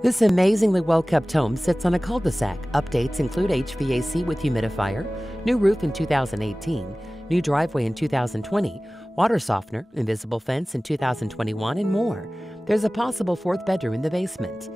This amazingly well kept home sits on a cul de sac. Updates include HVAC with humidifier, new roof in 2018, new driveway in 2020, water softener, invisible fence in 2021, and more. There's a possible fourth bedroom in the basement.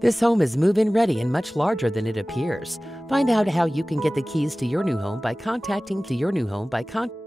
This home is move in ready and much larger than it appears. Find out how you can get the keys to your new home by contacting to your new home by contacting